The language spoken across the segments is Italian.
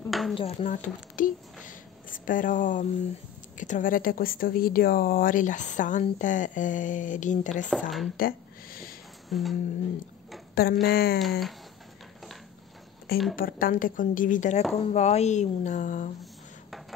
Buongiorno a tutti, spero mm, che troverete questo video rilassante ed interessante. Mm, per me è importante condividere con voi una,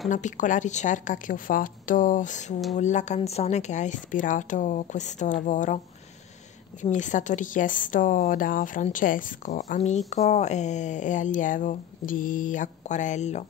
una piccola ricerca che ho fatto sulla canzone che ha ispirato questo lavoro che mi è stato richiesto da Francesco, amico e, e allievo di Acquarello.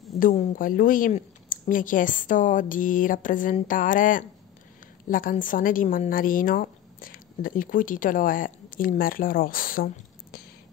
Dunque, lui mi ha chiesto di rappresentare la canzone di Mannarino, il cui titolo è Il Merlo Rosso.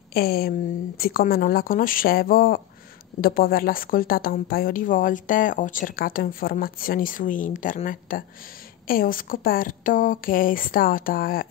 E siccome non la conoscevo, dopo averla ascoltata un paio di volte, ho cercato informazioni su internet e ho scoperto che è stata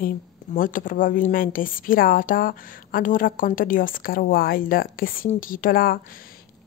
molto probabilmente ispirata ad un racconto di Oscar Wilde che si intitola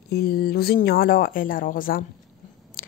L'usignolo e la rosa.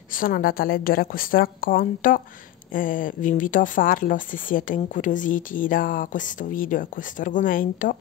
Sono andata a leggere questo racconto, eh, vi invito a farlo se siete incuriositi da questo video e questo argomento,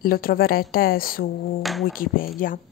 lo troverete su Wikipedia.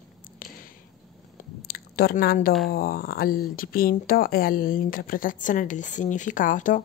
Tornando al dipinto e all'interpretazione del significato,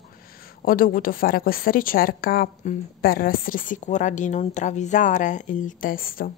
ho dovuto fare questa ricerca mm, per essere sicura di non travisare il testo.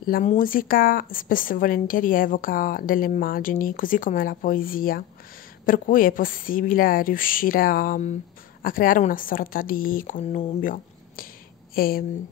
La musica spesso e volentieri evoca delle immagini, così come la poesia, per cui è possibile riuscire a, a creare una sorta di connubio. E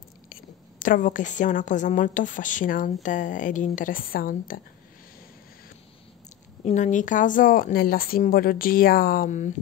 trovo che sia una cosa molto affascinante ed interessante. In ogni caso, nella simbologia mh,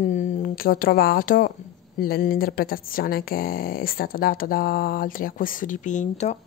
mm, che ho trovato, l'interpretazione che è stata data da altri a questo dipinto,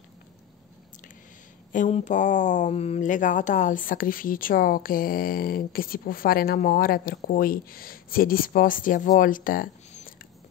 è un po' mm, legata al sacrificio che, che si può fare in amore, per cui si è disposti a volte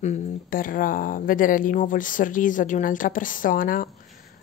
mm, per uh, vedere di nuovo il sorriso di un'altra persona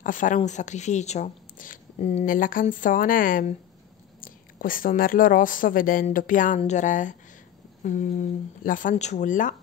a fare un sacrificio. Nella canzone questo merlo rosso vedendo piangere mm, la fanciulla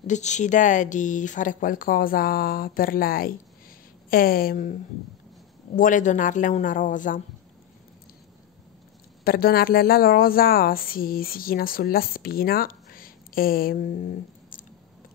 decide di fare qualcosa per lei e mm, vuole donarle una rosa. Per donarle la rosa si, si china sulla spina e mm,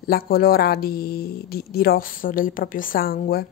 la colora di, di, di rosso del proprio sangue.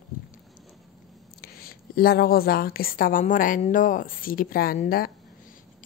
La rosa che stava morendo si riprende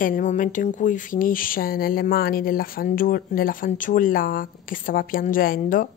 e nel momento in cui finisce nelle mani della, fangiu- della fanciulla che stava piangendo,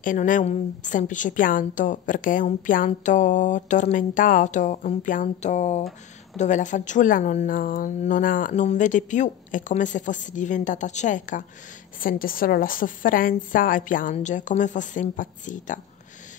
e non è un semplice pianto, perché è un pianto tormentato, un pianto dove la fanciulla non, non, ha, non, vede più, è come se fosse diventata cieca, sente solo la sofferenza e piange, come fosse impazzita.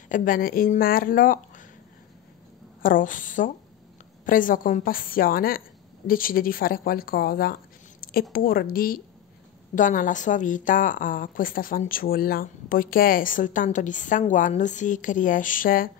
Ebbene, il merlo rosso, preso a compassione, decide di fare qualcosa e pur di dona la sua vita a questa fanciulla, poiché è soltanto dissanguandosi che riesce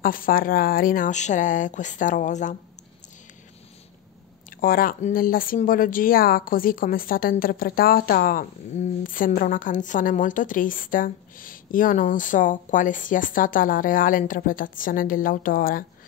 a far rinascere questa rosa. Ora, nella simbologia, così come è stata interpretata, mh, mm, sembra una canzone molto triste. Io non so quale sia stata la reale interpretazione dell'autore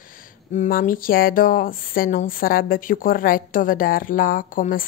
ma mi chiedo se non sarebbe più corretto vederla come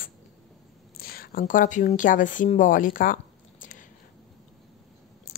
ancora più in chiave simbolica.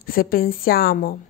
Se pensiamo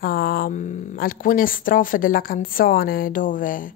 a um, alcune strofe della canzone dove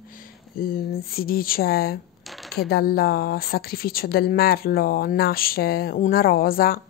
uh, si dice che dal sacrificio del merlo nasce una rosa,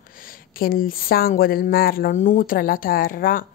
che il sangue del merlo nutre la terra,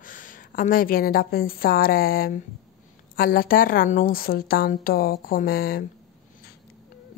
a me viene da pensare alla terra non soltanto come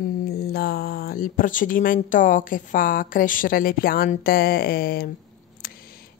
mm, la, il procedimento che fa crescere le piante e,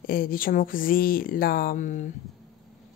e diciamo così la, mm,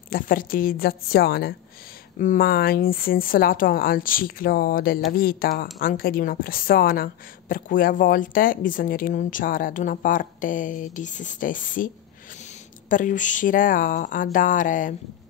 la fertilizzazione, ma in senso lato al ciclo della vita anche di una persona, per cui a volte bisogna rinunciare ad una parte di se stessi per riuscire a, a dare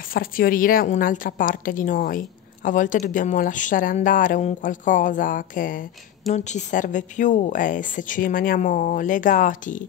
a far fiorire un'altra parte di noi. A volte dobbiamo lasciare andare un qualcosa che non ci serve più e se ci rimaniamo legati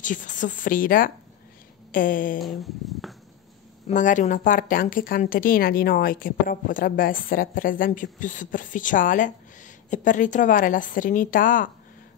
ci fa soffrire e magari una parte anche canterina di noi che però potrebbe essere per esempio più superficiale e per ritrovare la serenità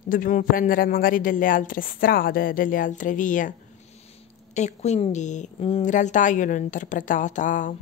dobbiamo prendere magari delle altre strade, delle altre vie e quindi in realtà io l'ho interpretata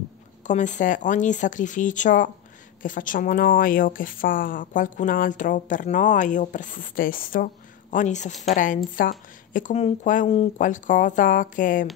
come se ogni sacrificio che facciamo noi o che fa qualcun altro per noi o per se stesso, ogni sofferenza è comunque un qualcosa che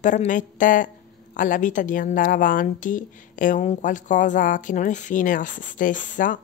permette alla vita di andare avanti, è un qualcosa che non è fine a se stessa,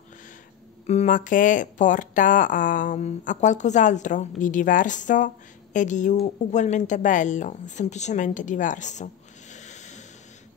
ma che porta a, a qualcos'altro di diverso e di ugualmente bello, semplicemente diverso.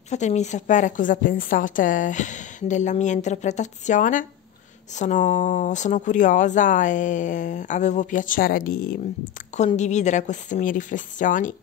Fatemi sapere cosa pensate della mia interpretazione. Sono, sono, curiosa e avevo piacere di condividere queste mie riflessioni.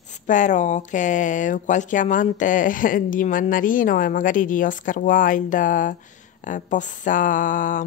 Spero che qualche amante di Mannarino e magari di Oscar Wilde eh, possa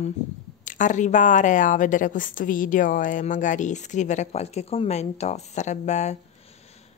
arrivare a vedere questo video e magari scrivere qualche commento sarebbe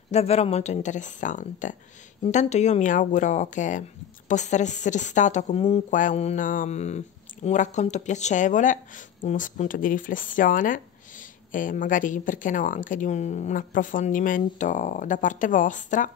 davvero molto interessante. Intanto io mi auguro che possa essere stato comunque una, um, un racconto piacevole, uno spunto di riflessione e magari perché no anche di un, un approfondimento da parte vostra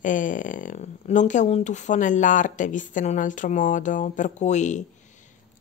eh, nonché un tuffo nell'arte vista in un altro modo, per cui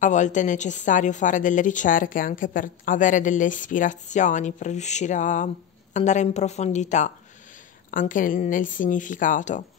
a volte è necessario fare delle ricerche anche per avere delle ispirazioni, per riuscire a andare in profondità anche nel, nel significato.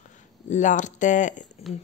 L'arte mm,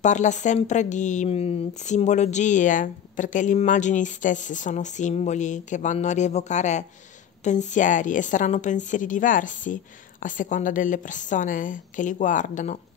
parla sempre di mm, simbologie, perché le immagini stesse sono simboli che vanno a rievocare pensieri e saranno pensieri diversi a seconda delle persone che li guardano.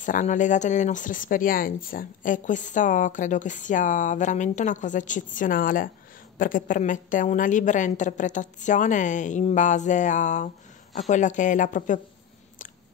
Saranno legate alle nostre esperienze e questo credo che sia veramente una cosa eccezionale perché permette una libera interpretazione in base a, a quella che è la propria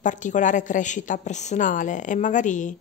particolare crescita personale e magari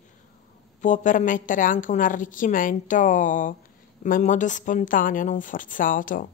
può permettere anche un arricchimento ma in modo spontaneo, non forzato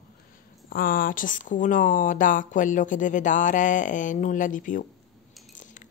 a ciascuno dà quello che deve dare e nulla di più.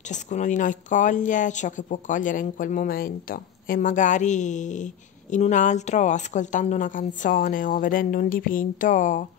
Ciascuno di noi coglie ciò che può cogliere in quel momento e magari in un altro, ascoltando una canzone o vedendo un dipinto,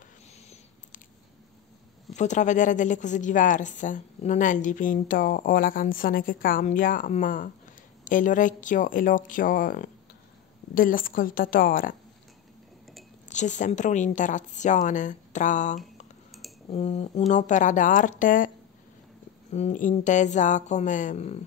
potrà vedere delle cose diverse. Non è il dipinto o la canzone che cambia, ma è l'orecchio e l'occhio dell'ascoltatore c'è sempre un'interazione tra un, un'opera d'arte intesa come mm,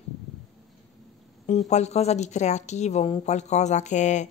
un qualcosa di creativo, un qualcosa che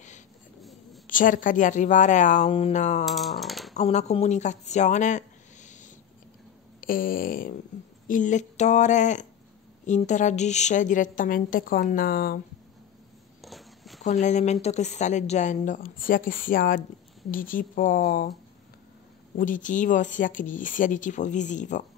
cerca di arrivare a una, a una comunicazione e il lettore interagisce direttamente con, con l'elemento che sta leggendo, sia che sia di tipo uditivo sia che di, sia di tipo visivo.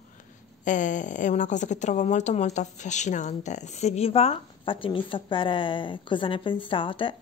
È, è una cosa che trovo molto molto affascinante. Se vi va fatemi sapere cosa ne pensate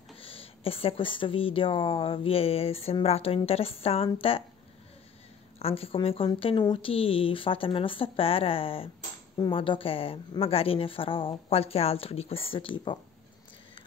e se questo video vi è sembrato interessante anche come contenuti fatemelo sapere in modo che magari ne farò qualche altro di questo tipo.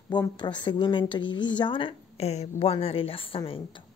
Buon proseguimento di visione e buon rilassamento.